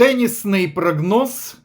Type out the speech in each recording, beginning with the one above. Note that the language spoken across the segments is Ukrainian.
Тенісний прогноз.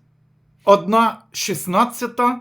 1.16,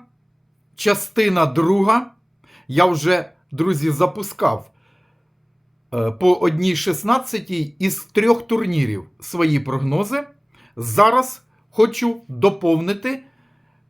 частина друга. Я вже, друзі, запускав е, по 1.16 із трьох турнірів свої прогнози. Зараз хочу доповнити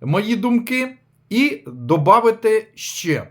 мої думки і додати ще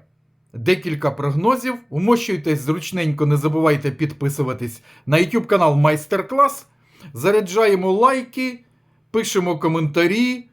декілька прогнозів. Умощуйтесь зручненько, не забувайте підписуватись на YouTube канал Майстер-клас. Заряджаємо лайки, пишемо коментарі.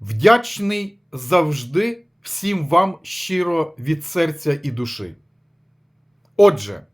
Вдячний завжди всім вам щиро від серця і душі. Отже,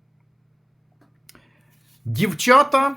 дівчата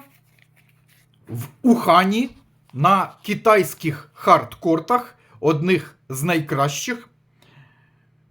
в Ухані на китайських хардкортах, одних з найкращих,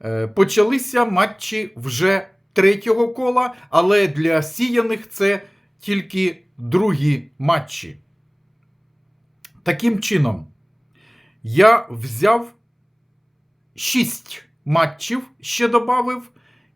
е, почалися матчі вже третього кола, але для сіяних це тільки другі матчі. Таким чином, я взяв 6 матчів, ще додав,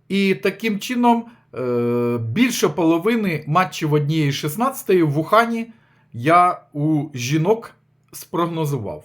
і таким чином е, більше половини матчів однієї 16 в Ухані я у жінок спрогнозував.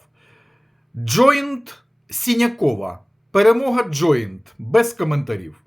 Джойнт Сінякова. Перемога Джойнт без коментарів.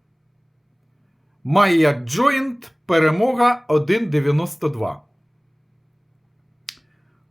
Майя Джойнт. Перемога 1,92.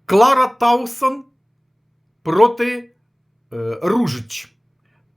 Клара Таусон проти е, Ружич.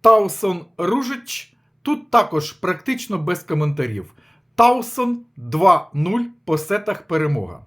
Таусон Ружич. Тут також практично без коментарів. Таусон 2-0 по сетах перемога.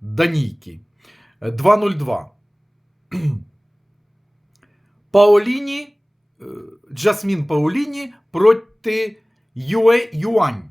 Данійки. Е, 2-0-2. Паоліні. е, Джасмін Паоліні проти Юе Юань.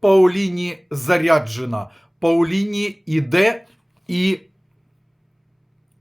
Пауліні заряджена. Пауліні іде і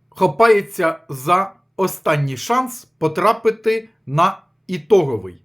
хопається за останній шанс потрапити на ітоговий,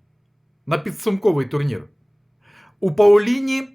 на підсумковий турнір. У Пауліні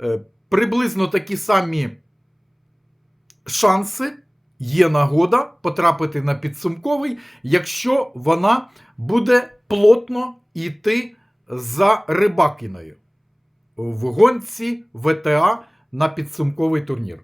е, приблизно такі самі шанси. Є нагода потрапити на підсумковий, якщо вона буде плотно йти за Рибакіною в гонці ВТА на підсумковий турнір.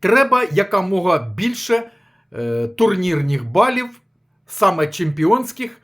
Треба якомога більше е, турнірних балів, саме чемпіонських,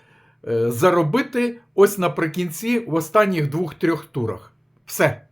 е, заробити ось наприкінці в останніх двох-трьох турах. Все.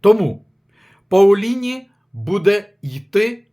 Тому Пауліні буде йти,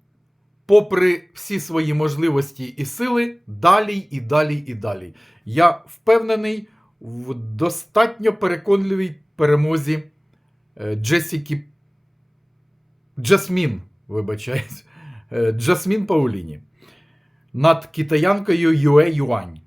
попри всі свої можливості і сили, далі і далі і далі. Я впевнений в достатньо переконливій перемозі е, Джесіки Джасмін, вибачаюсь, е, Джасмін Пауліні над китаянкою Юе Юань.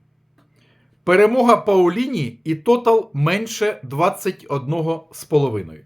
Перемога Пауліні і тотал менше 21,5.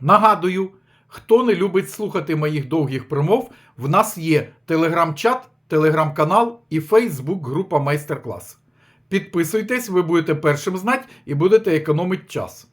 Нагадую, хто не любить слухати моїх довгих промов, в нас є телеграм-чат, телеграм-канал і фейсбук-група Майстер-клас. Підписуйтесь, ви будете першим знати і будете економити час.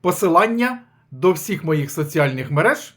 Посилання до всіх моїх соціальних мереж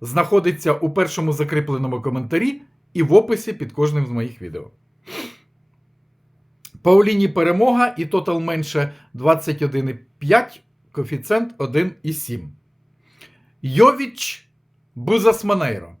знаходиться у першому закріпленому коментарі і в описі під кожним з моїх відео. Пауліні перемога і тотал менше 21,5, коефіцієнт 1,7. Йовіч Бузасманейро.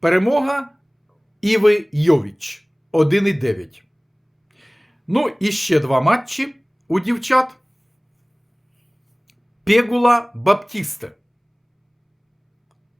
Перемога Іви Йовіч 1,9. Ну, і ще два матчі у дівчат. Пегула Баптісте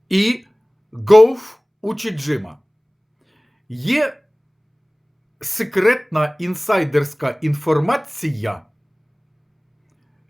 і Гоуф Учіджима. Є секретна інсайдерська інформація,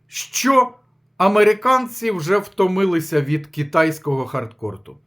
що американці вже втомилися від китайського хардкорту.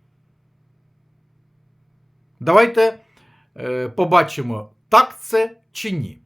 Давайте е, побачимо, так це чи ні.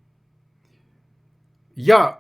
Я,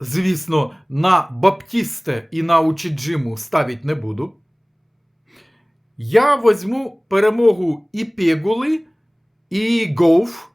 звісно, на Баптісте і на Учіджиму ставити не буду. Я возьму перемогу і Пегули, і Гоуф,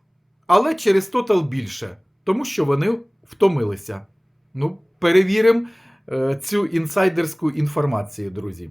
але через тотал більше, тому що вони втомилися. Ну, перевіримо цю інсайдерську інформацію, друзі.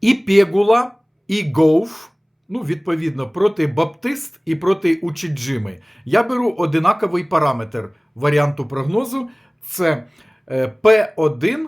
І Пегула, і Гоуф, ну, відповідно, проти Баптист і проти Учіджими. Я беру одинаковий параметр варіанту прогнозу. Це е, П1,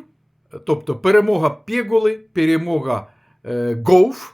тобто перемога Пегули, перемога е, Гоуф,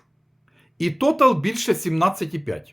і тотал більше 17,5. Е,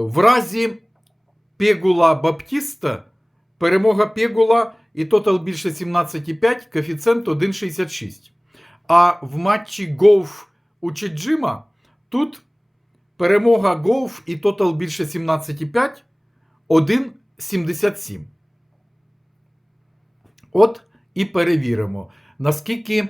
В разі Пегула Баптіста, перемога Пегула і тотал більше 17,5, коефіцієнт 1,66. А в матчі Гоуф у Чеджима тут перемога Гоуф і тотал більше 17,5, 1,77. От і перевіримо, наскільки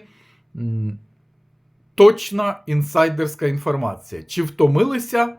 точна інсайдерська інформація. Чи втомилися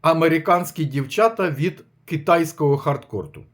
американські дівчата від китайського хардкорту?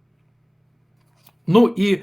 Ну і е,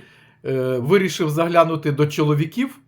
вирішив заглянути до чоловіків.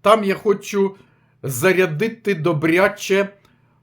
Там я хочу зарядити добряче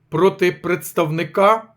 проти представника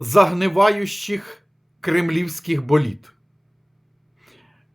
загниваючих кремлівських боліт.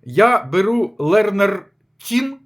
Я беру Лернер Тін,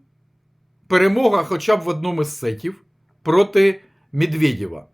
перемога хоча б в одному із сетів проти Медведєва.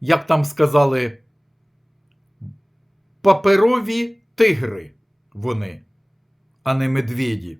Як там сказали, паперові тигри вони, а не медведі.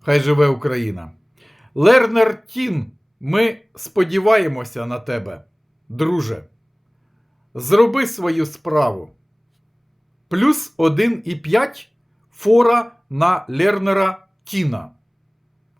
Хай живе Україна. Лернер Тін, ми сподіваємося на тебе, друже. Зроби свою справу. Плюс 1,5 фора на Лернера Тіна.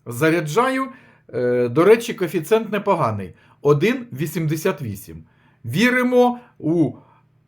Заряджаю. Е, До речі, коефіцієнт непоганий. 1,88. Віримо у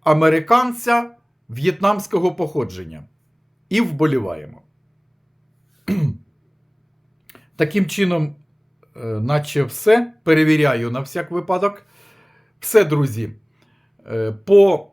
американця в'єтнамського походження. І вболіваємо. Таким чином, е, наче все. Перевіряю на всяк випадок. Все, друзі. Е, По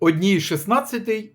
одній 16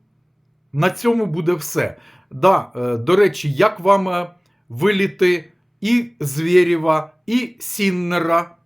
на цьому буде все. Да, е, до речі, як вам виліти і Звєрєва, і Сіннера,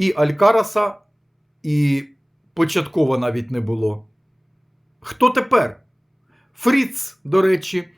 і Алькараса, і початково навіть не було. Хто тепер? Фріц, до речі,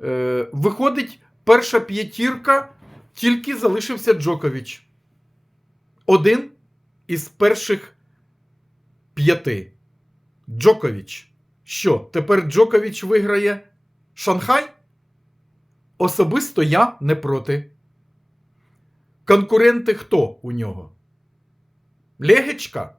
е, виходить перша п'ятірка, тільки залишився Джокович. Один із перших п'яти. Джокович. Що, тепер Джокович виграє Шанхай? Особисто я не проти. Конкуренти хто у нього? Легечка?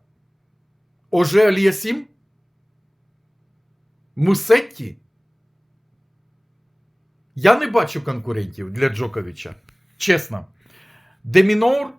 Оже Аліасім? Мусетті? Я не бачу конкурентів для Джоковича. Чесно. Демінор?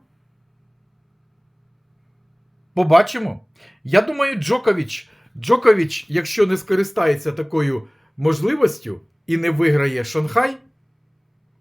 Побачимо. Я думаю, Джокович, Джокович, якщо не скористається такою можливістю і не виграє Шанхай,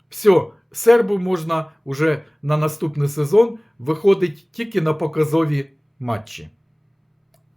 все, сербу можна уже на наступний сезон виходить тільки на показові матчі.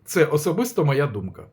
Це особисто моя думка.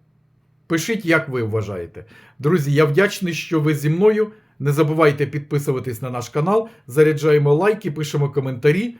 Пишіть, як ви вважаєте. Друзі, я вдячний, що ви зі мною. Не забувайте підписуватись на наш канал, заряджаємо лайки, пишемо коментарі.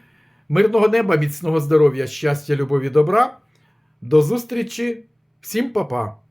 Мирного неба, міцного здоров'я, щастя, любові, добра. До зустрічі. Всім па-па!